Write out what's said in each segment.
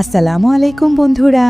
আসসালামু আলাইকুম বন্ধুরা।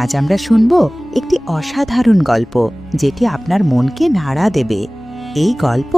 আজ আমরা শুনব একটি অসাধারণ গল্প, যেটি আপনার মনকে নাড়া দেবে। এই গল্প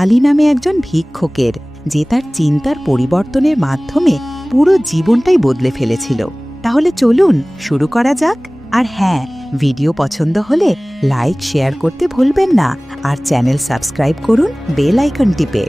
আলী নামে একজন ভিক্ষুকের, যে তার চিন্তার পরিবর্তনের মাধ্যমে পুরো জীবনটাই বদলে ফেলেছিল। তাহলে চলুন শুরু করা যাক। আর হ্যাঁ ভিডিও পছন্দ হলে লাইক, শেয়ার করতে ভুলবেন না। আর চ্যানেল সাবস্ক্রাইব করুন বেল আইকন টিপে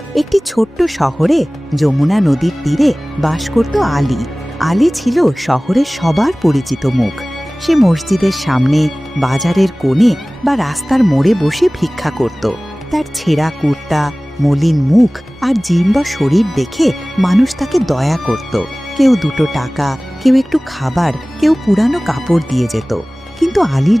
একটি ছোট্ট শহরে যমুনা নদীর তীরে বাস করত আলী। আলী ছিল শহরের সবার পরিচিত মুখ। সে মসজিদের সামনে, বাজারের কোণে বা রাস্তার মোড়ে বসে ভিক্ষা করত। তার ছেঁড়া কুর্তা, মলিন মুখ আর জিম্বা শরীর দেখে মানুষ তাকে দয়া করত। কেউ দুটো টাকা, কেউ একটু খাবার, কেউ পুরানো কাপড় দিয়ে যেত। কিন্তু আলীর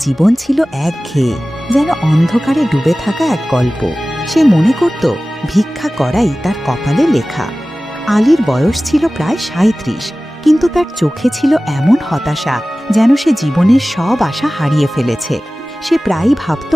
জীবন ছিল একঘেয়ে, যেন অন্ধকারে ডুবে থাকা এক গল্প। সে মনে করত, ভিক্ষা করাই তার কপালে লেখা। আলীর বয়স ছিল প্রায় সাঁত্রিশ কিন্তু তার চোখে ছিল এমন হতাশা যেন সে জীবনের সব আশা হারিয়ে ফেলেছে। সে প্রায়ই ভাবত,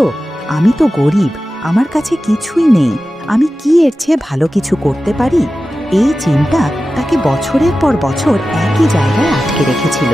আমি তো গরিব, আমার কাছে কিছুই নেই, আমি কি এর চেয়ে ভালো কিছু করতে পারি? এই চিন্তা তাকে বছরের পর বছর একই জায়গায় আটকে রেখেছিল।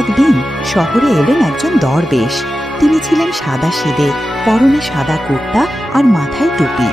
একদিন শহরে এলেন একজন দরবেশ। তিনি ছিলেন সাদা সিদে, পরনে সাদা কুর্তা আর মাথায় টুপি।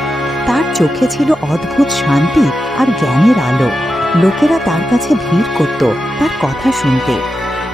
তার চোখে ছিল অদ্ভুত শান্তি আর জ্ঞানের আলো। লোকেরা তার কাছে ভিড় করত তার কথা শুনতে।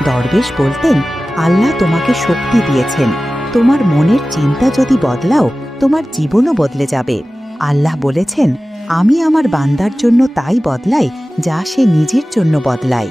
দরবেশ বলতেন, আল্লাহ তোমাকে শক্তি দিয়েছেন। তোমার মনের চিন্তা যদি বদলাও, তোমার জীবনও বদলে যাবে। আল্লাহ বলেছেন, আমি আমার বান্দার জন্য তাই বদলাই, যা সে নিজের জন্য বদলায়।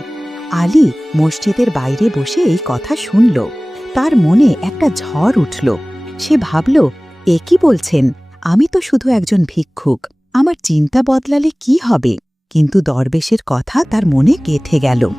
আলী মসজিদের বাইরে বসে এই কথা শুনল। তার মনে একটা ঝড় উঠল। সে ভাবল, এ কি বলছেন? আমি তো শুধু একজন ভিক্ষুক। আমার চিন্তা বদলালে কি হবে? কিন্তু দরবেশের কথা তার মনে গেথে গেল।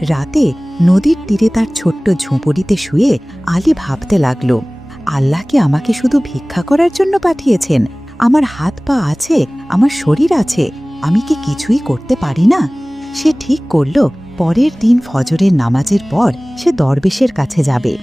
রাতে নদীর তীরে তার ছোট্ট ঝুঁপড়িতে শুয়ে আলী ভাবতে লাগল আল্লাহকে আমাকে শুধু ভিক্ষা করার জন্য পাঠিয়েছেন? আমার হাত পা আছে, আমার শরীর আছে, আমি কি কিছুই করতে পারি না? সে ঠিক করল, পরের দিন ফজরের নামাজের পর সে দরবেশের কাছে যাবে।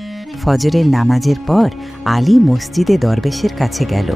ফজরের নামাজের পর আলী মসজিদে দরবেশের কাছে গেল।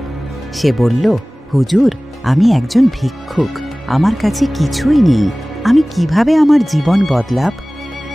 সে বলল, হুজুর, আমি একজন ভিক্ষুক। আমার কাছে কিছুই নেই। আমি কীভাবে আমার জীবন বদলাব?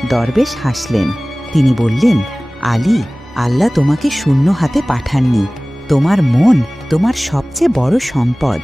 দরবেশ হাসলেন। তিনি বললেন, আলী, আল্লাহ তোমাকে শূন্য হাতে পাঠাননি। তোমার মন তোমার সবচেয়ে বড় সম্পদ।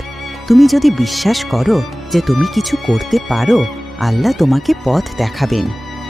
তুমি যদি বিশ্বাস করো যে তুমি কিছু করতে পারো, আল্লাহ তোমাকে পথ দেখাবেন।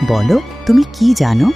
বলো, তুমি কি জানো?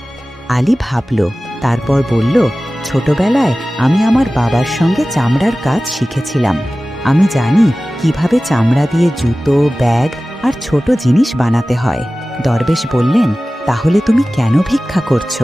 আলী ভাবল, তারপর বলল, ছোটবেলায় আমি আমার বাবার সঙ্গে চামড়ার কাজ শিখেছিলাম। আমি জানি কীভাবে চামড়া দিয়ে জুতো, ব্যাগ আর ছোট জিনিস বানাতে হয়। দরবেশ বললেন, তাহলে তুমি কেন ভিক্ষা করছ?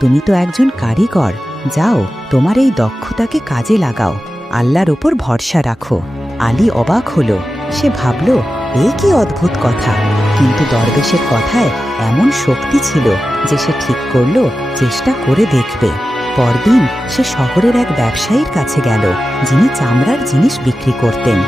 তুমি তো একজন কারিগর। যাও, তোমার এই দক্ষতাকে কাজে লাগাও। আল্লাহর ওপর ভরসা রাখো। আলী অবাক হলো। সে ভাবল, এ কি অদ্ভুত কথা। কিন্তু দরবেশের কথায় এমন শক্তি ছিল যে সে ঠিক করল, চেষ্টা করে দেখবে। পরদিন সে শহরের এক ব্যবসায়ীর কাছে গেল, যিনি চামড়ার জিনিস বিক্রি করতেন।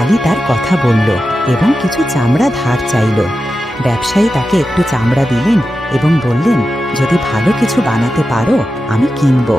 আলী তার কথা বলল এবং কিছু চামড়া ধার চাইল। ব্যবসায়ী তাকে একটু চামড়া দিলেন এবং বললেন, যদি ভালো কিছু বানাতে পারো, আমি কিনব।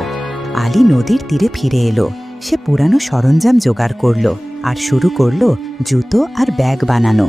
আলী নদীর তীরে ফিরে এলো। সে পুরানো সরঞ্জাম জোগাড় করল আর শুরু করল জুতো আর ব্যাগ বানানো।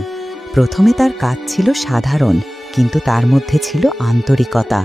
প্রথমে তার কাজ ছিল সাধারণ, কিন্তু তার মধ্যে ছিল আন্তরিকতা।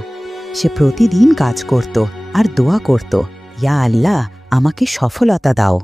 সে প্রতিদিন কাজ করত আর দোয়া করত, ইয়া আল্লাহ, আমাকে সফলতা দাও।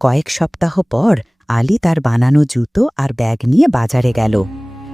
কয়েক সপ্তাহ পর আলী তার বানানো জুতো আর ব্যাগ নিয়ে বাজারে গেল।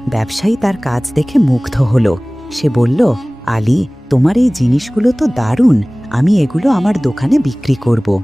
ব্যবসায়ী তার কাজ দেখে মুগ্ধ হল। সে বলল, আলী, তোমার এই জিনিসগুলো তো দারুণ, আমি এগুলো আমার দোকানে বিক্রি করব।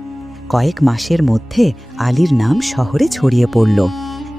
কয়েক মাসের মধ্যে আলীর নাম শহরে ছড়িয়ে পড়ল।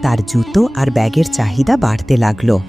তার জুতো আর ব্যাগের চাহিদা বাড়তে লাগল।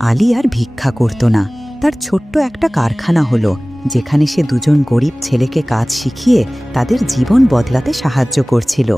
আলী আর ভিক্ষা করত না। তার ছোট্ট একটা কারখানা হলো, যেখানে সে দুজন গরিব ছেলেকে কাজ শিখিয়ে তাদের জীবন বদলাতে সাহায্য করছিল।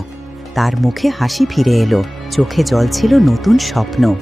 তার মুখে হাসি ফিরে এলো, চোখে জল ছিল নতুন স্বপ্ন।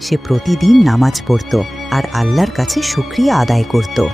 সে প্রতিদিন নামাজ পড়ত আর আল্লাহর কাছে শুক্রিয়া আদায় করত।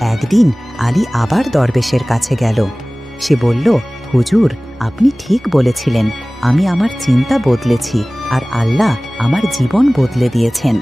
একদিন আলী আবার দরবেশের কাছে গেল। সে বলল, হুজুর, আপনি ঠিক বলেছিলেন, আমি আমার চিন্তা বদলেছি আর আল্লাহ আমার জীবন বদলে দিয়েছেন।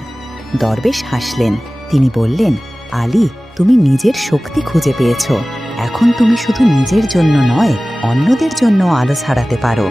দরবেশ হাসলেন। তিনি বললেন, আলী, তুমি নিজের শক্তি খুঁজে পেয়েছ। এখন তুমি শুধু নিজের জন্য নয়, অন্যদের জন্য আলো ছাড়াতে পারো।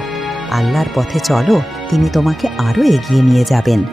আল্লাহর পথে চলো, তিনি তোমাকে আরও এগিয়ে নিয়ে যাবেন।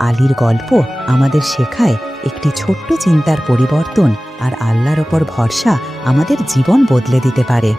আলীর গল্প আমাদের শেখায় একটি ছোট্ট চিন্তার পরিবর্তন আর আল্লাহর ওপর ভরসা আমাদের জীবন বদলে দিতে পারে।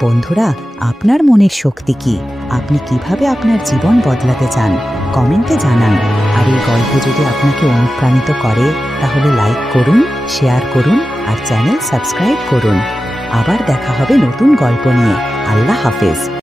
বন্ধুরা, আপনার মনের শক্তি কি? আপনি কীভাবে আপনার জীবন বদলাতে চান? কমেন্টে জানান। আর এই গল্প যদি আপনাকে অনুপ্রাণিত করে, তাহলে লাইক করুন শেয়ার করুন আর চ্যানেল সাবস্ক্রাইব করুন। আবার দেখা হবে নতুন গল্প নিয়ে। আল্লাহ হাফেজ।